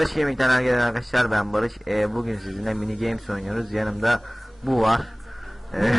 Barış Yemek'ten herkese arkadaşlar ben Barış. Ee, bugün sizinle mini games oynuyoruz. Yanımda bu var. Ee,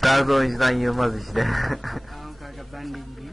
Tarzı oyuncudan Yılmaz işte. Tamam kanka ben de gireyim.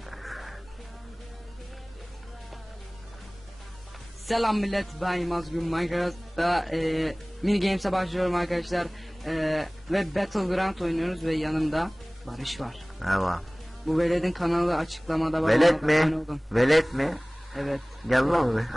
Selam millet ben Yılmaz Gün Minecraft'ta e, mini games'e başlıyorum arkadaşlar e, ve Battleground oynuyoruz ve yanımda Barış var. Merhaba. Bu veledin kanalı açıklamada var. Velet mi? Velet mi? Evet. Gel lan buraya.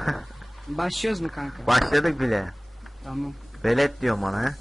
Başlıyoruz mu kanka? Başladık bile. Tamam. Velet diyor bana. he.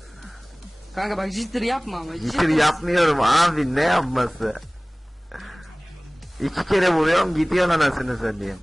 Kanka bak jitter yapma ama. Jitter yapmıyorum abi ne yapması? İki kere vuruyorum gidiyor anasını satayım.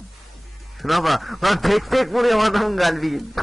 Şuna bak. Lan tek tek vuruyorum adamın kalbi gitti.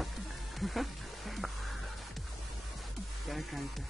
Gel kanka.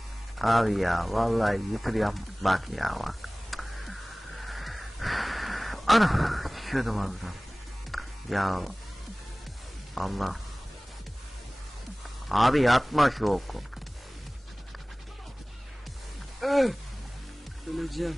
Abi ya vallahi jitter yap bak ya bak. Ana düşüyordum az daha. Ya Allah. Abi yatma şu oku. Öh! Öleceğim.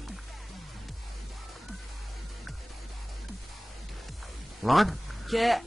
Lan Ke...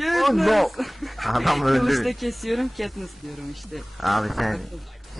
Oh, no. Katniss. adam Kılıçla öldü. kesiyorum Katniss diyorum işte. Abi sen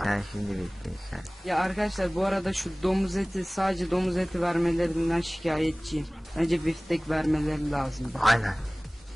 sen şimdi bittin sen. Ya arkadaşlar bu arada şu domuz eti sadece domuz eti vermelerinden şikayetçiyim. Bence biftek vermeleri lazım. Aynen.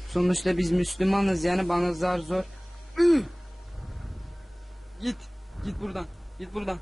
Sonuçta biz Müslümanız yani bana zar zor. Git. Git buradan. Git buradan.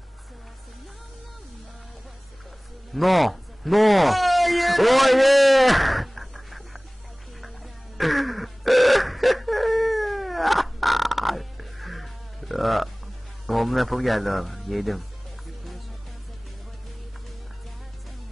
No. No. Hayır. Oye. Oğlum yapım geldi bana. Yedim.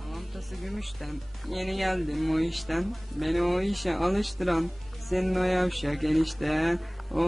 Amantası gümüşten yeni geldim o işten beni o işe alıştıran senin o yavşak enişten o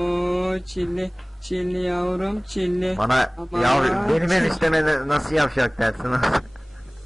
çilli çilli yavrum çilli Bana Aman. ya benim enişteme nasıl yapacak dersin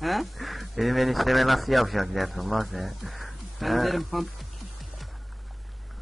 ha benim enişteme nasıl yapacak dersin lan sen? ben derim ham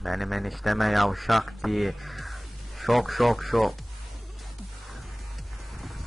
Benim enişteme yavşak diye. Şok şok şok.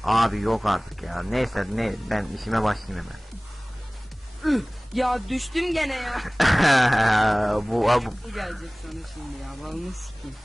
Abi yok artık ya. Neyse ne ben işime başlayayım hemen. ya düştüm gene ya bu, bu bu gelecek sana şimdi ya balını sikeyim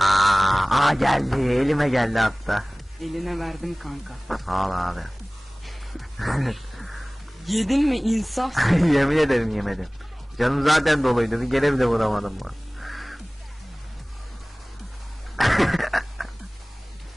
aa, aa geldi elime geldi hatta. eline verdim kanka Sağ ol abi. yedin mi insaf Yemin ederim yemedim. Canım zaten doluydu. Bir kere bile vuramadım ben.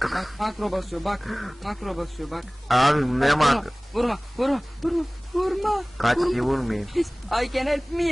Bak makro basıyor bak makro basıyor bak Abi ne mak vurma vurma vurma vurma kaç vurma. vurmayayım. I can help me.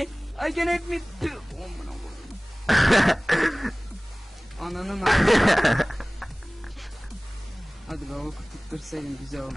I can help me. Ananın ağzı. Hadi be oku tuttursaydın güzel olur.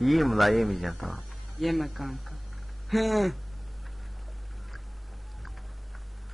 Yiyeyim la yemeyeceğim tamam. Yeme kanka.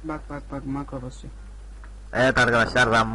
Bak bak bak makro basıyor. Evet arkadaşlar ben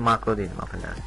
makro değilim affedersin.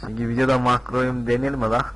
Çünkü videoda makroyum denir mi la?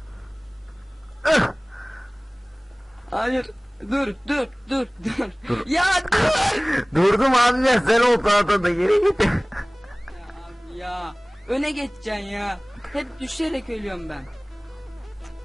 Hayır. Dur dur dur dur. Dur. Ya dur. Durdum abi ya sen ol tahtada geri git. ya abi ya. Öne geçeceksin ya. Hep düşerek ölüyorum ben.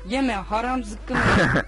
Yeme haram zıkkım.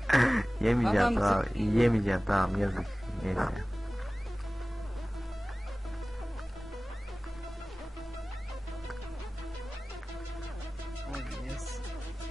yemeyeceğim tamam. Yemeyeceğim tamam yazık. Neyse.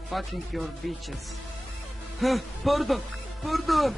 Fucking your bitches. Heh, pardon. Pardon.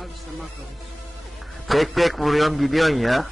Al işte makro. Tek tek vuruyorum gidiyorsun ya.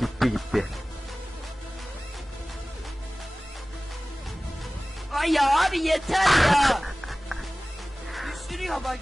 Gitti gitti. Ay ya abi yeter ya. Düşürüyor bak.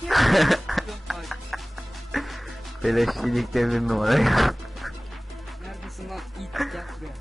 Beleşçilik devrim. Neredesin lan it gel buraya.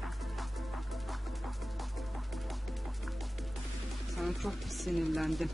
Sana çok sinirlendim.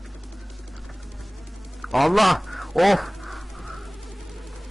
Allah! Of!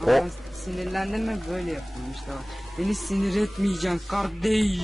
Ama ben sinirlendim mi böyle yapıyorum işte bak. Beni sinir etmeyeceksin kardeş.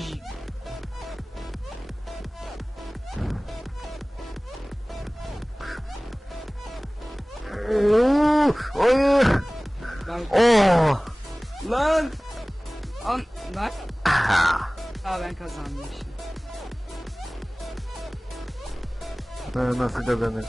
Ben kazandım işte. Hı, Nasıl kazanır?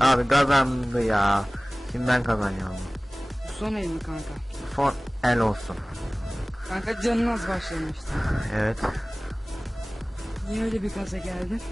Abi kazandı ya. Şimdi ben kazanıyorum. Bu son el mi kanka? Son el olsun. Kanka canın az başlamıştı. Evet. Niye öyle bir gaza geldin?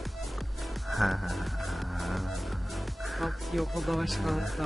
Bak yok o da başka hatta.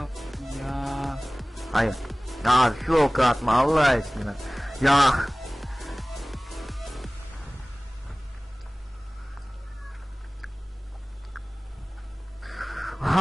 Ya. Hayır. Ya abi şu oku atma Allah aşkına. Ya.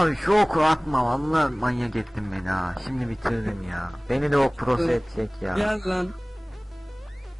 Abi şu oku atma vallahi manyak ettin beni ha. Şimdi bitirdin ya. Beni de ok prosu Dur. edecek ya. Gel lan.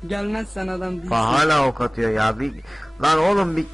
Gelmezsen adam değilsin. Bak hala ok atıyor ya. Bir, lan oğlum bir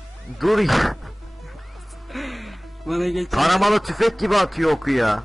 dur ya. Bana geç. Taramalı tüfek gibi atıyor oku ya.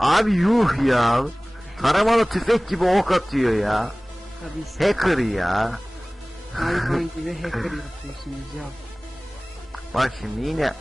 Abi yuh ya. Taramalı tüfek gibi ok atıyor ya. Tabii Hacker ya. hayvan gibi hacker yapıyorsunuz ya. Bak şimdi yine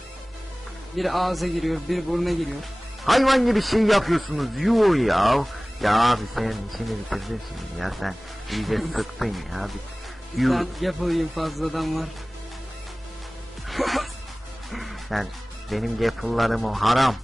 Bir ağza giriyor, bir buruna giriyor. hayvan gibi şey yapıyorsunuz yuh ya. Ya abi senin işini bitirdim şimdi ya sen iyice sıktın ya. Yuh Sen yapılayım fazladan var. sen benim gapullarım o haram.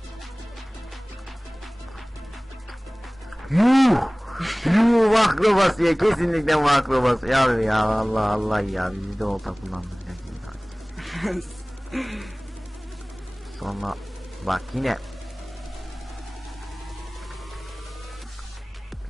Yuh. Yuh vakro basıyor kesinlikle vakro basıyor. Ya, ya Allah Allah ya bizi de olta kullandıracak. Sonra bak yine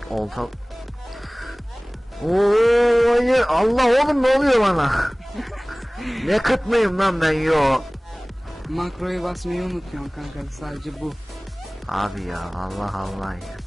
olta Oo hayır Allah oğlum ne oluyor bana? ne kıt mıyım lan ben yo. Makroyu basmayı unutuyorsun kanka sadece bu. Abi ya Allah Allah ya.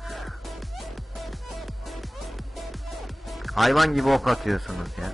Hayvan gibi ok atıyorsunuz ya.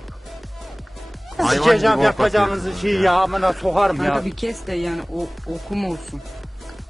Sikeceğim yapacağınızı şey ya. ya amına sokarım Kanka ya. bir kes de yani o, okum olsun.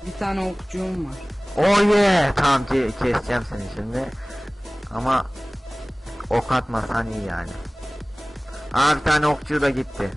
Bir tane okçuğum var. Oh yeah! Tamam ki keseceğim seni şimdi. Ama ok atmasan iyi yani. Aa bir tane okçu da gitti.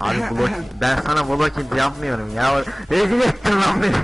Abi blok ben sana blok yapmıyorum ya. Rezil ettin lan beni.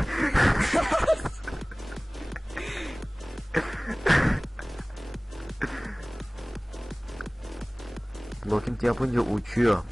Blocking yapınca uçuyor.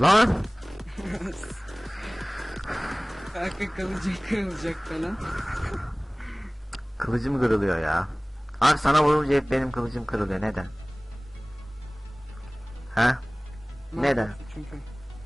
Lan! Kanka kılıcım kırılacak falan. Kılıcım kırılıyor ya. Abi sana vurunca hep benim kılıcım kırılıyor. Neden? He? Neden? Çünkü.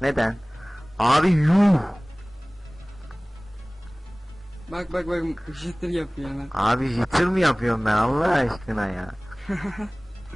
Neden? Abi yuh! Bak bak bak jitter yapıyor lan. Abi jitter mi yapıyorum ben Allah aşkına ya?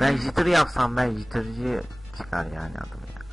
ben jitter yapsam ben jitterci çıkar yani adım ya.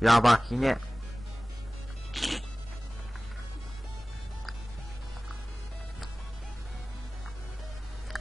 Ya bak yine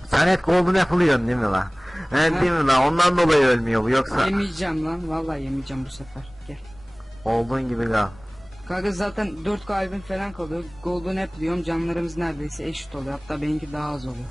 Sen hep golden apple yiyorsun değil mi lan? He değil mi lan? Ondan dolayı ölmüyor bu yoksa Yemeyeceğim lan. Vallahi yemeyeceğim bu sefer. Gel. olduğun gibi kal. Kanka zaten 4 kalbim falan kalıyor. Golden Apple diyorum canlarımız neredeyse eşit oluyor. Hatta benimki daha az oluyor.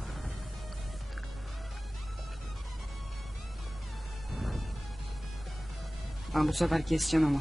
Ama bu sefer keseceğim ama.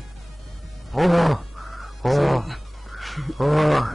Oh! Oh! Oh!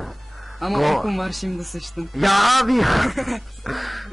Ama Go- okum var şimdi sıçtın. Ya abi ya.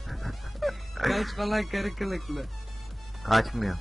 Kaç falan karı kılıklı. Kaçmıyor.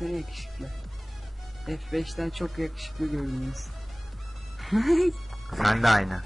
Gelsene yakışıklı. F5'ten çok yakışıklı görünüyorsun. Sen de aynı.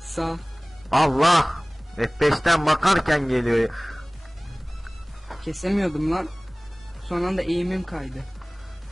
Sağ. Allah! F5'ten bakarken geliyor. Kesemiyordum lan. Son anda eğimim kaydı.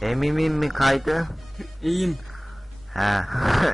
Emimim mi kaydı? Eğim. He,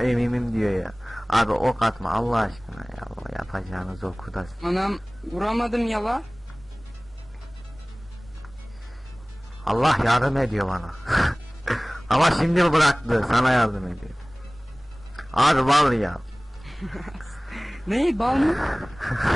emimim diyor ya. Abi ok atma Allah aşkına ya. O yapacağınız oku da. Anam vuramadım yala. Allah yardım ediyor bana. Ama şimdi bıraktı. Sana yardım ediyor. Abi var ya. Ne bal mı?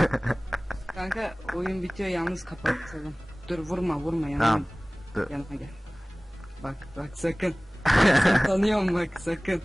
Kanka oyun bitiyor yalnız kapatalım. Dur vurma vurma yanıma. Tamam, dur. Yanıma gel. Bak bak sakın. Tanıyorum bak sakın.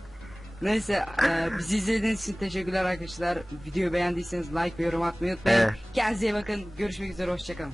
Neyse e, bizi izlediğiniz için teşekkürler arkadaşlar. Videoyu beğendiyseniz like ve yorum atmayı unutmayın. Evet. Kendinize iyi bakın. Görüşmek üzere hoşçakalın.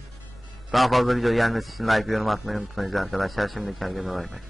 Daha fazla video gelmesi için like ve yorum atmayı unutmayın arkadaşlar. Şimdiki herkese bay bay.